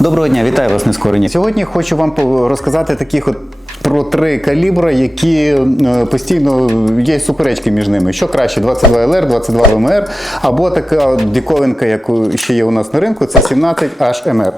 Доброго дня, вітаю вас нескорені. Сьогодні хочу вам розказати таких от про три калібри, які е, постійно є суперечки між ними. Що краще, 22 ЛР, 22 ВМР, або така диковинка, яку ще є у нас на ринку, це 17 HMR.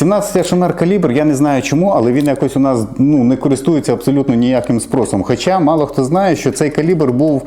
17 HMR калібр, я не знаю чому, але він якось у нас ну, не користується абсолютно ніяким спросом. Хоча мало хто знає, що цей калібр був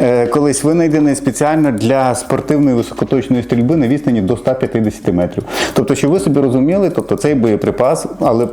е, колись винайдений спеціально для спортивної високоточної стрільби на відстані до 150 метрів. Тобто, щоб ви собі розуміли, тобто цей боєприпас, але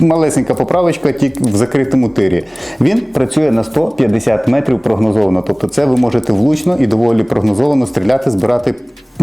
малесенька поправочка тільки в закритому тирі. Він працює на 150 метрів прогнозовано. Тобто, це ви можете влучно і доволі прогнозовано стріляти, збирати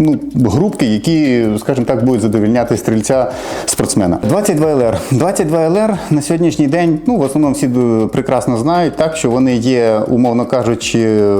ну, групки, які, скажімо так, будуть задовільняти стрільця спортсмена. 22 ЛР. 22 ЛР на сьогоднішній день, ну, в основному всі прекрасно знають, так, що вони є, умовно кажучи, е,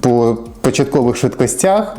по початкових швидкостях.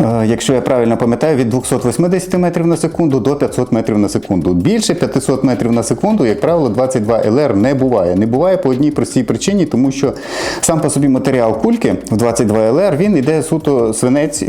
Е, Якщо я правильно пам'ятаю, від 280 метрів на секунду до 500 метрів на секунду. Більше 500 метрів на секунду, як правило, 22 ЛР не буває. Не буває по одній простій причині, тому що сам по собі матеріал кульки в 22 ЛР він іде суто свинець е,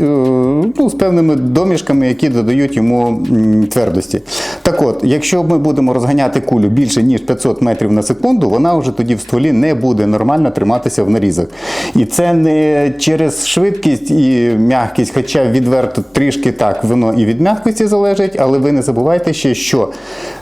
ну, з певними домішками, які додають йому твердості. Так от, якщо ми будемо розганяти кулю більше ніж 500 метрів на секунду, вона вже тоді в стволі не буде нормально триматися в нарізах. І це не через швидкість і м'якість, хоча відверто трішки так воно і від м'якості залежить, але ви не забувайте ще, що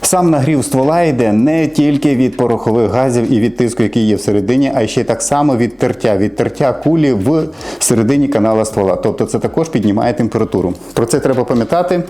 сам нагрів ствола йде не тільки від порохових газів і від тиску, який є всередині, а ще так само від тертя, від тертя кулі в середині канала ствола. Тобто це також піднімає температуру. Про це треба пам'ятати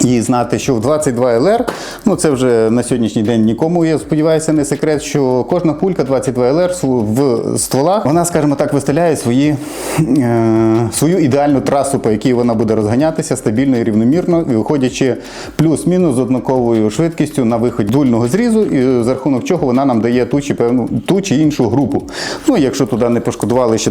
і знати, що в 22 ЛР, ну це вже на сьогоднішній день нікому, я сподіваюся, не секрет, що кожна кулька 22 ЛР в ствола, вона, скажімо так, виставляє свої, е, свою ідеальну трасу, по якій вона буде розганятися стабільно і рівномірно, виходячи плюс-мінус з однаковою швидкістю на виход дульного зрізу, і за рахунок чого вона нам дає ту чи певну ту чи іншу групу. Ну, якщо туди не пошкодували ще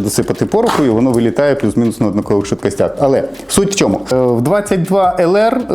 досипати пороху, і воно вилітає плюс-мінус на однакових швидкостях. Але суть в чому? Е, В 22 ЛР е,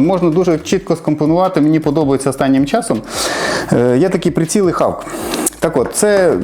можна дуже чітко скомпонувати. Мені подобається останнім часом. Е, Є такі приціли Хавк. Так от, це е,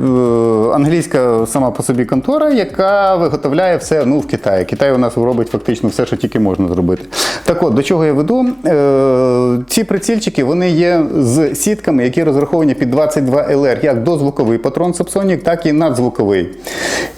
англійська сама по собі контора, яка виготовляє все ну, в Китаї. Китай у нас робить фактично все, що тільки можна зробити. Так от, до чого я веду? Е, ці прицільчики вони є з сітками, які розраховані під 22 ЛР, як дозвуковий патрон Subsonic, так і надзвуковий.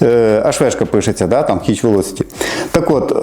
Е, АШВшка пишеться, да, там Hitch Velocity. Так от, е,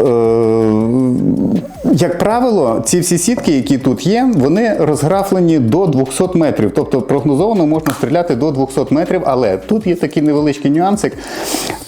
як правило, ці всі сітки, які тут є, вони розграфлені до 200 метрів. Тобто прогнозовано можна стріляти до 200 метрів, але тут є такий невеличкий нюансик.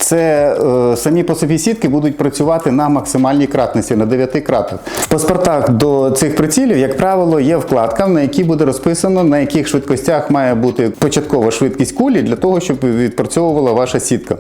Це е, самі по собі сітки будуть працювати на максимальній кратності, на 9 кратах. В паспортах до цих прицілів, як правило, є вкладка, на якій буде розписано, на яких швидкостях має бути початкова швидкість кулі для того, щоб відпрацьовувала ваша сітка.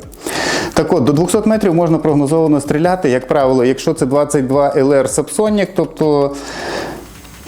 Так от, до 200 метрів можна прогнозовано стріляти, як правило, якщо це 22 LR Subsonic, тобто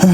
е,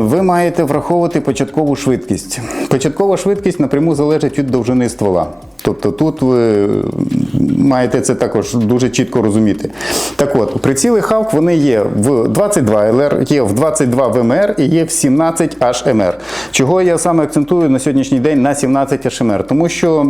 ви маєте враховувати початкову швидкість. Початкова швидкість напряму залежить від довжини ствола. Тобто тут ви маєте це також дуже чітко розуміти. Так от, приціли Hawk вони є в 22 LR, є в 22 VMR і є в 17 HMR. Чого я саме акцентую на сьогоднішній день на 17 HMR? Тому що,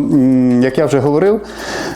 як я вже говорив,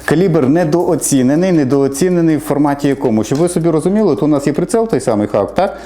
калібр недооцінений, недооцінений в форматі якому. Щоб ви собі розуміли, то у нас є прицел той самий Hawk, так?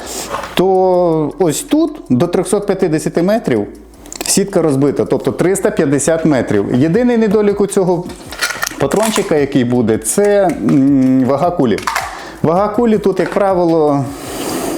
То ось тут до 350 метрів Сітка розбита, тобто 350 метрів. Єдиний недолік у цього патрончика, який буде, це вага кулі. Вага кулі тут, як правило,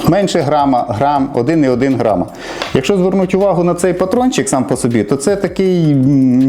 менше грама, грам, 1,1 грама. Якщо звернути увагу на цей патрончик сам по собі, то це такий,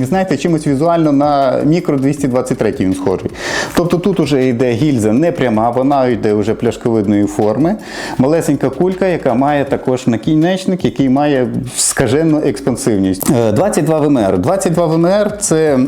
знаєте, чимось візуально на мікро 223 він схожий. Тобто тут вже йде гільза не пряма, вона йде вже пляшковидної форми. Малесенька кулька, яка має також накінечник, який має скажену експансивність. Е, 22 ВМР. 22 ВМР це е,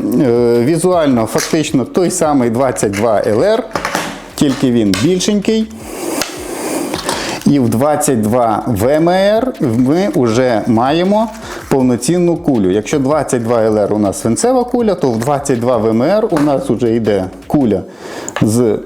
візуально фактично той самий 22 ЛР, тільки він більшенький. І в 22 ВМР ми вже маємо повноцінну кулю. Якщо 22 ЛР у нас свинцева куля, то в 22 ВМР у нас вже йде куля з,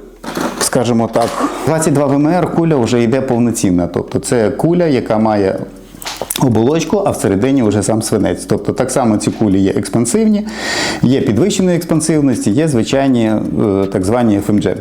скажімо так, 22 ВМР куля вже йде повноцінна. Тобто це куля, яка має оболочку, а всередині вже сам свинець. Тобто так само ці кулі є експансивні, є підвищеної експансивності, є звичайні е, так звані FMG.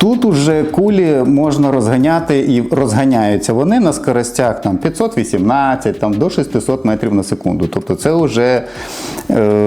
Тут уже кулі можна розганяти і розганяються вони на скоростях там, 518 там, до 600 метрів на секунду. Тобто це вже, е,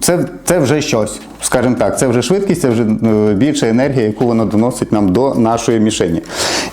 це, це вже щось. Скажімо так, це вже швидкість, це вже е, більша енергія, яку воно доносить нам до нашої мішені.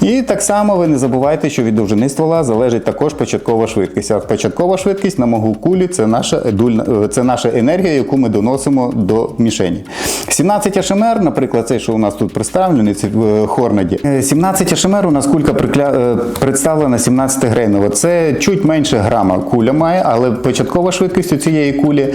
І так само ви не забувайте, що від довжини ствола залежить також початкова швидкість. А початкова швидкість на могу кулі це наша, едульна, е, це наша енергія, яку ми доносимо до мішені. 17 ШМР, наприклад, цей, що у нас тут представлений, це в Хорнаді. Е, 17 ШМР у нас кулька прикля... е, представлена 17 грейнова. Це чуть менше грама куля має, але початкова швидкість у цієї кулі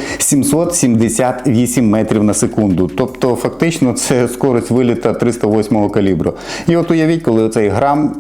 778 метрів на секунду. Тобто, фактично, це скорость виліта 308-го калібру. І от уявіть, коли цей грам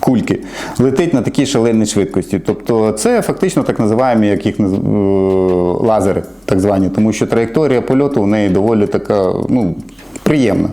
кульки летить на такій шаленій швидкості. Тобто це фактично так називаємо, як їх наз- е, лазери, так звані, тому що траєкторія польоту у неї доволі така, ну. Приємно.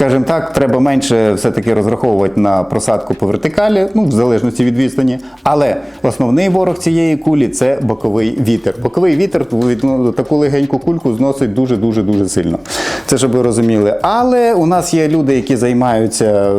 Скажімо так, треба менше все-таки розраховувати на просадку по вертикалі, ну, в залежності від відстані. Але основний ворог цієї кулі це боковий вітер. Боковий вітер ну, таку легеньку кульку зносить дуже-дуже дуже сильно. Це щоб ви розуміли. Але у нас є люди, які займаються,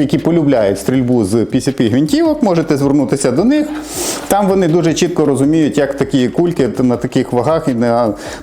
які полюбляють стрільбу з PCP гвинтівок, можете звернутися до них. Там вони дуже чітко розуміють, як такі кульки на таких вагах.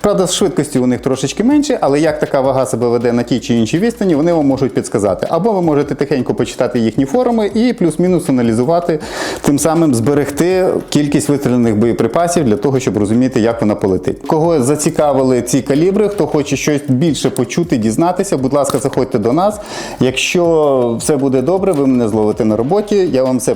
Правда, з швидкості у них трошечки менше, але як така вага себе веде на тій чи іншій відстані, вони вам можуть підсказати. Або ви можете тихенько почитати їхні форуми і плюс-мінус аналізувати, тим самим зберегти кількість вистрілених боєприпасів для того, щоб розуміти, як вона полетить. Кого зацікавили ці калібри, хто хоче щось більше почути, дізнатися, будь ласка, заходьте до нас. Якщо все буде добре, ви мене зловите на роботі, я вам все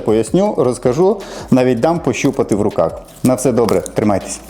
поясню, розкажу, навіть дам пощупати в руках. На все добре, тримайтесь.